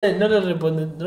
Eh, no le,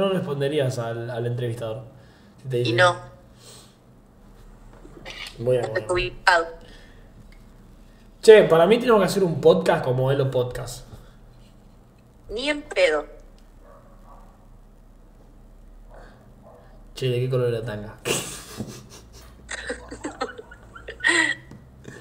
responderías al, entrevistador. Y no, Muy bien, Che, para mí tenemos que hacer un podcast como modelo podcast. Ni en pedo. Che, ¿de qué color la tanga?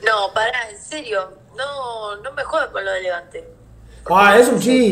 No, pará, en serio. No, no me jodas con lo de elegante. Ah, es un chiste.